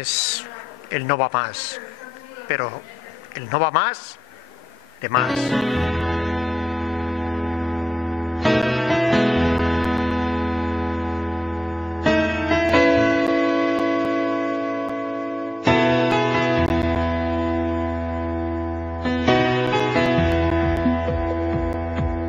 es el no va más, pero el no va más de más.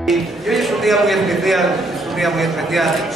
Y hoy es un día muy especial, es un día muy especial,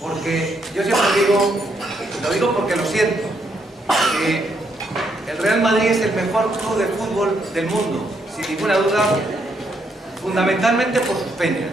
porque yo siempre digo, lo digo porque lo siento, que el Real Madrid es el mejor club de fútbol del mundo, sin ninguna duda, fundamentalmente por sus peñas,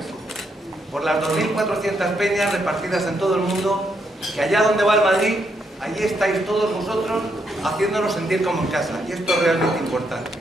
por las 2.400 peñas repartidas en todo el mundo, que allá donde va el Madrid, allí estáis todos vosotros haciéndonos sentir como en casa, y esto es realmente importante.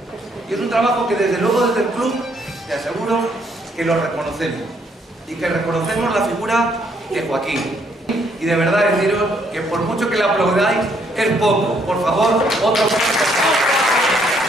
Y es un trabajo que desde luego desde el club, te aseguro, que lo reconocemos y que reconocemos la figura de Joaquín. Y de verdad deciros que por mucho que le aplaudáis, es poco. Por favor, otro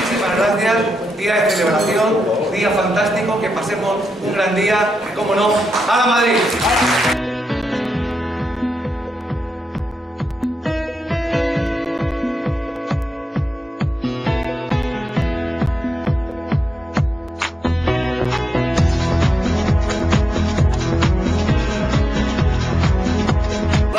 Muchísimas gracias, día de celebración, día fantástico, que pasemos un gran día, y como no, ¡a la Madrid!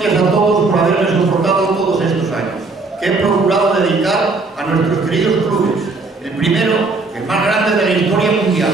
Gracias a todos por haberme soportado todos estos años, que he procurado dedicar a nuestros queridos clubes. El primero, el más grande de la historia mundial,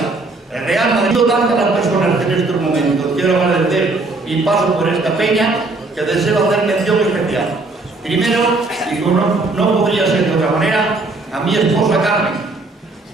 el Real Madrid. Tantas las personas que en estos momentos quiero agradecer mi paso por esta peña, que deseo hacer mención especial. Primero, y como no, no podría ser de otra manera, a mi esposa Carmen,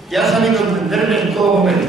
que ha sabido entenderme en todo momento,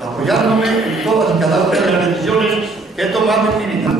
apoyándome en todas y cada una de las decisiones que he tomado en mi vida.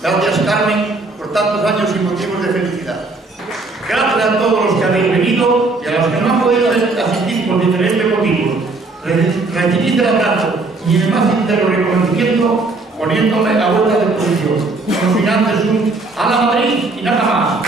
Gracias Carmen tantos años y motivos de felicidad. Gracias a todos los que habéis venido y a los que no han podido asistir por diferentes motivos. Re- Recibid el abrazo y el más sincero reconocimiento poniéndome a vuestra disposición. Con finales un a la Madrid y nada más.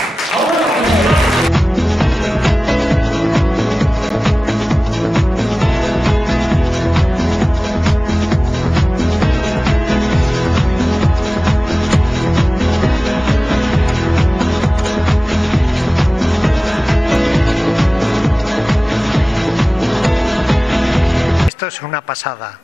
Una pasada.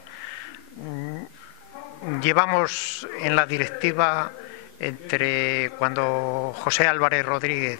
Mm, Llevamos en la directiva entre cuando José Álvarez Rodríguez,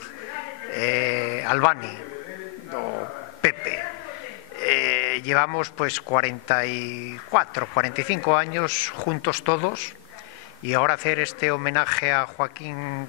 eh, Albani o Pepe, eh, llevamos pues 44, 45 años juntos todos y ahora hacer este homenaje a Joaquín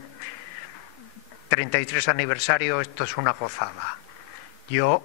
33 aniversario, esto es una gozada. Yo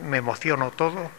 me emociono todo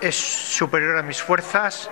es superior a mis fuerzas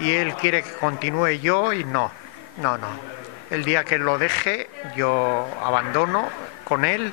y él quiere que continúe yo y no, no, no. El día que lo deje yo abandono con él,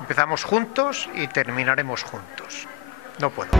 empezamos juntos y terminaremos juntos. No puedo.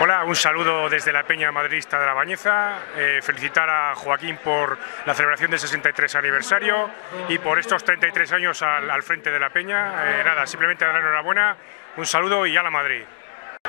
Hola, un saludo desde la Peña Madridista de la Bañeza. Eh, felicitar a Joaquín por la celebración del 63 aniversario y por estos 33 años al, al frente de la Peña. Eh, nada, simplemente dar enhorabuena, un saludo y a la Madrid.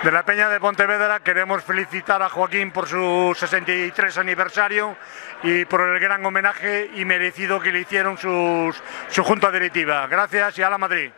De la Peña de Pontevedra queremos felicitar a Joaquín por su 63 aniversario y por el gran homenaje y merecido que le hicieron sus, su junta directiva. Gracias y a la Madrid.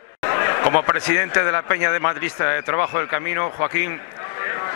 Como presidente de la Peña de Madrista de Trabajo del Camino, Joaquín,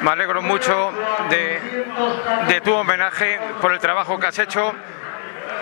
me alegro mucho de, tu homenaje por el trabajo que has hecho.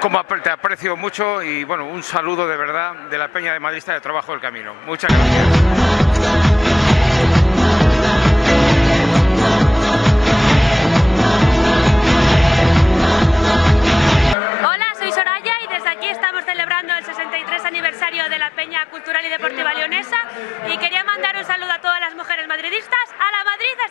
Como te aprecio mucho y bueno, un saludo de verdad de la Peña de Madrista de Trabajo del Camino. Muchas gracias.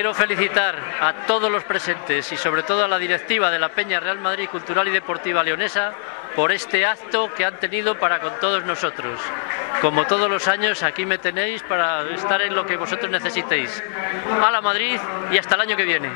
Quiero felicitar a todos los presentes y sobre todo a la directiva de la Peña Real Madrid Cultural y Deportiva Leonesa por este acto que han tenido para con todos nosotros. Como todos los años, aquí me tenéis para estar en lo que vosotros necesitéis. A la Madrid y hasta el año que viene.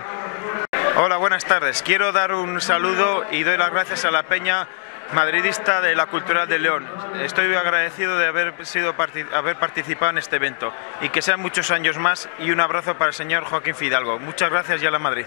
Hola, buenas tardes. Quiero dar un saludo y doy las gracias a la Peña madridista de la Cultural de León. Estoy agradecido de haber, sido, haber participado en este evento y que sean muchos años más y un abrazo para el señor Joaquín Fidalgo. Muchas gracias y a la Madrid.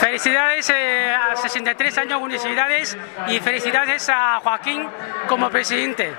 Felicidades eh, a 63 años universidades y felicidades a Joaquín como presidente.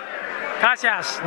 Gracias.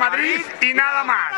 Madrid y nada más.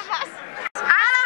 A la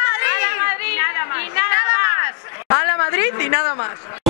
Madrid y nada más. A la Madrid y nada más.